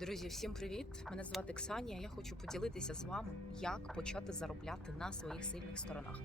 Друзі, всім привіт! Мене звати Ксанія. Я хочу поділитися з вами, як почати заробляти на своїх сильних сторонах.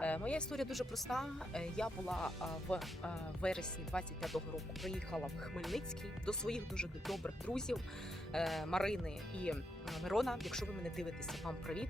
Е, Моя історія дуже проста. Е, Я була в е, вересні 25-го року. Приїхала в Хмельницький до своїх дуже добрих друзів Марини і Мирона. Якщо ви мене дивитеся, вам привіт.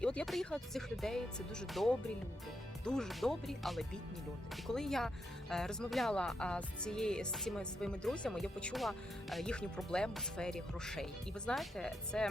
І от я приїхала до цих людей. Це дуже добрі люди, дуже добрі, але бідні люди. І коли я е, розмовляла з цією з цими своїми друзями, я почула е, їхню проблему в сфері грошей. І ви знаєте, це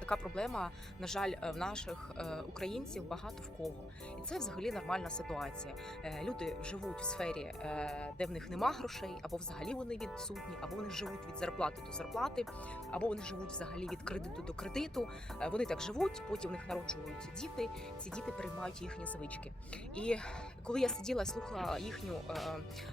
така проблема, на жаль, е, в наших е, українців багато в кого. І це взагалі нормальна ситуація. Е, Люди живуть в сфері, е, де в них нема грошей, або взагалі вони відсутні, або вони живуть від зарплати до зарплати, або вони живуть взагалі від кредиту до кредиту. Е, Вони так живуть, потім в них народжуються діти. Ці діти переймають їхні звички. І коли я сиділа слухала їхню е,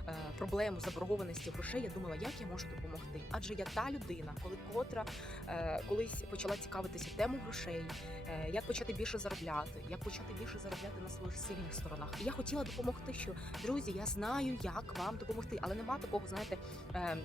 е, проблему заборгованості грошей, я думала, як я можу допомогти. Адже я та людина, коли котра е, колись почала цікавитися тему грошей, е, як почати більше заробляти, як почати більше заробляти на своїх сильних сторонах. І я хотіла допомогти, що друзі, я знаю, як вам допомогти, але нема такого, знаєте, е,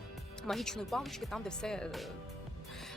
магічної палички, там де все. е,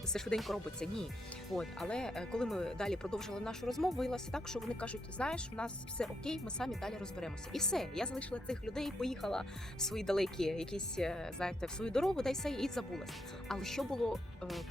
Все швиденько робиться, ні. От, але коли ми далі продовжили нашу розмову, виявилося так, що вони кажуть: знаєш, в нас все окей, ми самі далі розберемося. І все, я залишила цих людей, поїхала в свої далекі, якісь знаєте, в свою дорогу, та й все, і забулася. Але що було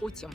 потім?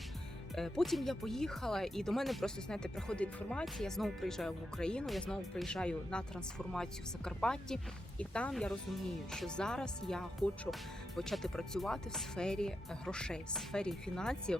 Е, Потім я поїхала, і до мене просто знаєте, приходить інформація. Я знову приїжджаю в Україну. Я знову приїжджаю на трансформацію в Закарпатті, і там я розумію, що зараз я хочу почати працювати в сфері грошей, в сфері фінансів.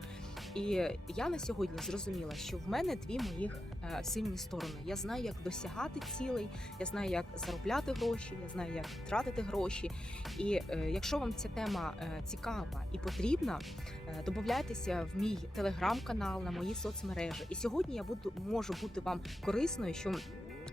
І я на сьогодні зрозуміла, що в мене дві моїх сильні сторони. Я знаю, як досягати цілей, я знаю, як заробляти гроші, я знаю, як тратити гроші. І е, якщо вам ця тема е, цікава і потрібна, е, додавайтеся в мій телеграм-канал на мої соцмережі. І сьогодні я буду можу бути вам корисною, що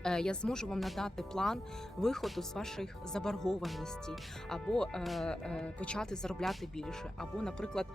е, я зможу вам надати план виходу з ваших заборгованостей, або е, е, почати заробляти більше, або, наприклад,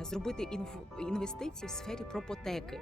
е, зробити інв- інвестиції в сфері пропотеки.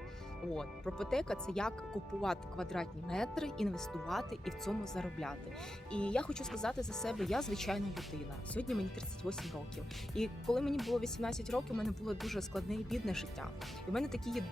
От пропотека це як купувати квадратні метри, інвестувати і в цьому заробляти. І я хочу сказати за себе, я звичайна людина. Сьогодні мені 38 років. І коли мені було 18 років, у мене було дуже складне і бідне життя. І в мене такий є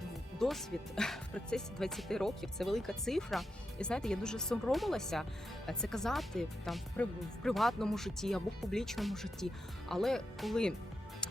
досвід в процесі 20 років. Це велика цифра. І знаєте, я дуже соромилася е, це казати там в при- приватному житті або в публічному житті. Але коли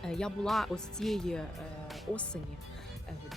е, я була ось цієї е, осені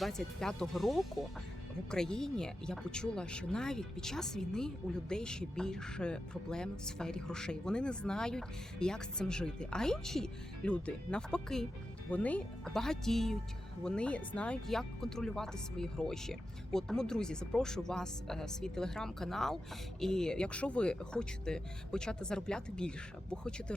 25-го року в Україні, я почула, що навіть під час війни у людей ще більше проблем в сфері грошей. Вони не знають, як з цим жити. А інші люди навпаки. Вони багатіють, вони знають, як контролювати свої гроші. От тому, друзі, запрошую вас е, в свій телеграм-канал. І якщо ви хочете почати заробляти більше, або хочете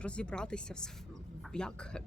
розібратися в як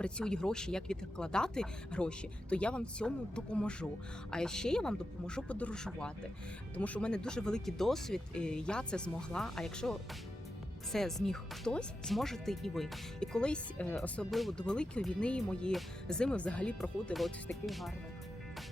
працюють гроші, як відкладати гроші, то я вам цьому допоможу. А ще я вам допоможу подорожувати, тому що в мене дуже великий досвід. і Я це змогла. А якщо це зміг хтось, зможете і ви. І колись, е, особливо до великої війни, мої зими взагалі проходили от в таких гарних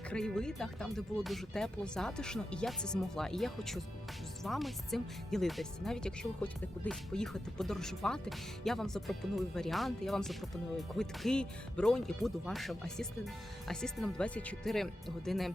краєвидах, там де було дуже тепло, затишно, і я це змогла. І я хочу з- вами з цим ділитися. Навіть якщо ви хочете кудись поїхати подорожувати, я вам запропоную варіанти, я вам запропоную квитки, бронь і буду вашим асістеном, асістентом 24 години.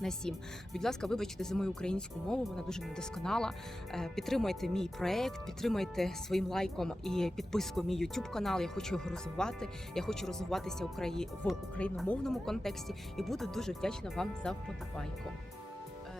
На 7. Будь ласка, вибачте за мою українську мову, вона дуже недосконала. Е, Підтримайте мій проект, підтримайте своїм лайком і підпискою мій YouTube канал. Я хочу його розвивати. Я хочу розвиватися в україномовному контексті і буду дуже вдячна вам за вподобайку.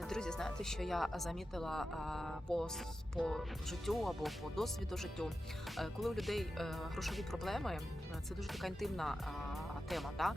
Друзі, знаєте, що я замітила по, по життю або по досвіду життю, Е, коли у людей е, грошові проблеми, е, це дуже така інтимна тема. Да?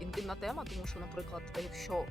Інтимна тема, тому що, наприклад, якщо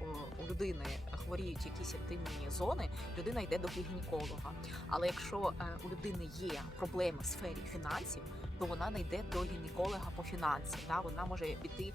у людини хворіють якісь інтимні зони, людина йде до гінеколога. Але якщо у людини є проблеми в сфері фінансів, то вона не йде до гінеколога по фінансам. Да? Вона може піти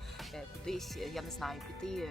кудись, я не знаю, піти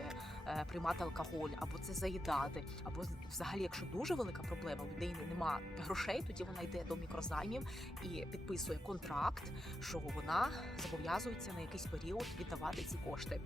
приймати алкоголь, або це заїдати, або взагалі, якщо дуже велика проблема, у людини нема грошей, тоді вона йде до мікрозаймів і підписує контракт, що вона зобов'язується на якийсь період віддавати ці кошти.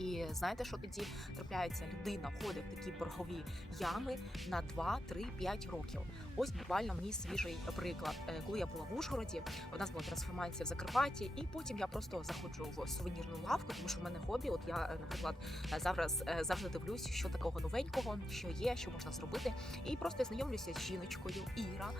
І знаєте, що тоді трапляється? Людина входить в такі боргові ями на 2, 3, 5 років. Ось буквально мій свіжий приклад. Е, Коли я була в Ужгороді, у нас була трансформація в Закарпатті, і потім я просто заходжу в сувенірну лавку, тому що в мене хобі. От я, е, наприклад, е, зараз завжди дивлюсь, що такого новенького, що є, що можна зробити. І просто знайомлюся з жіночкою Іра.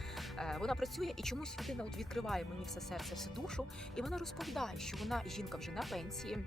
Вона працює і чомусь людина от відкриває мені все серце, всю душу, і вона розповідає, що вона жінка вже на пенсії.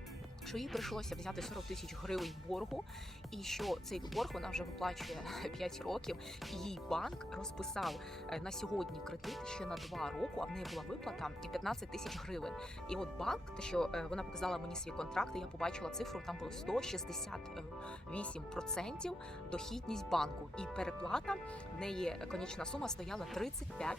Що їй прийшлося взяти 40 тисяч гривень боргу, і що цей борг вона вже виплачує 5 років, і їй банк розписав е, на сьогодні кредит ще на 2 роки, а в неї була виплата і 15 тисяч гривень. І от банк, те, що е, вона показала мені свій контракт, я побачила цифру, там було 168% дохідність банку. І переплата в неї конічна сума стояла 35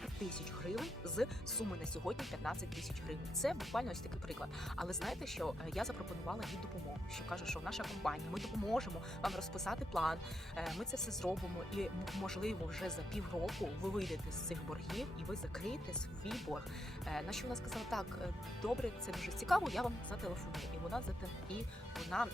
тисяч гривень з суми на сьогодні 15 тисяч гривень. Це буквально ось такий приклад. Але знаєте, що е, я запропонувала їй допомогу, що каже, що наша компанія, ми допоможемо вам розписати план. е, Ми це все зробимо, і можливо, вже за півроку ви вийдете з цих боргів і ви закриєте свій борг. Е, На що вона сказала, так е, добре, це дуже цікаво. Я вам зателефоную. І вона зате і вона.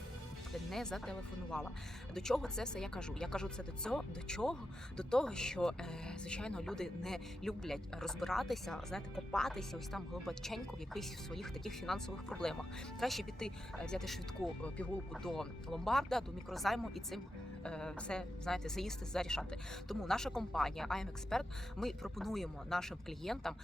Не зателефонувала. До чого це все я кажу? Я кажу це до цього, до чого? До того, що е, звичайно люди не люблять розбиратися, знаєте, копатися ось там глибоченько в якихось своїх таких фінансових проблемах. Краще піти е, взяти швидку е, пігулку до ломбарда, до мікрозайму і цим е, все знаєте, заїсти, зарішати. Тому наша компанія IM Expert, ми пропонуємо нашим клієнтам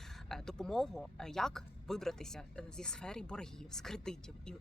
допомогу, як вибратися зі сфери боргів, з кредитів і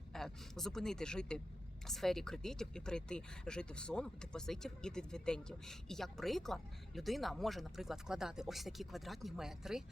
зупинити жити. Сфері кредитів і перейти жити в зону депозитів і дивідендів. І як приклад, людина може, наприклад, вкладати ось такі квадратні метри,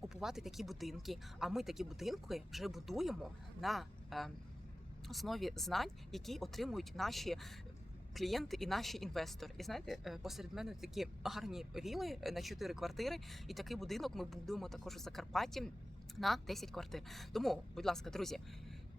купувати такі будинки. А ми такі будинки вже будуємо на е, основі знань, які отримують наші клієнти і наші інвестори. І знаєте, е, посеред мене такі гарні віли е, на 4 квартири, і такий будинок ми будуємо також у Закарпатті на 10 квартир. Тому, будь ласка, друзі.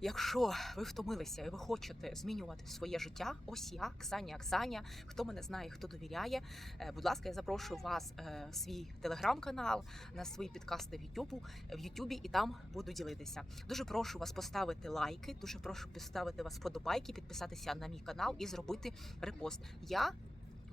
Якщо ви втомилися і ви хочете змінювати своє життя, ось я, Ксаня Оксаня. Хто мене знає, хто довіряє. е, Будь ласка, я запрошую вас е, в свій телеграм-канал, на свої підкасти в Ютубу в Ютубі, і там буду ділитися. Дуже прошу вас поставити лайки, дуже прошу поставити вас вподобайки, підписатися на мій канал і зробити репост. Я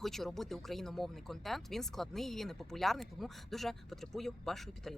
хочу робити україномовний контент. Він складний, і непопулярний, тому дуже потребую вашої підтримки.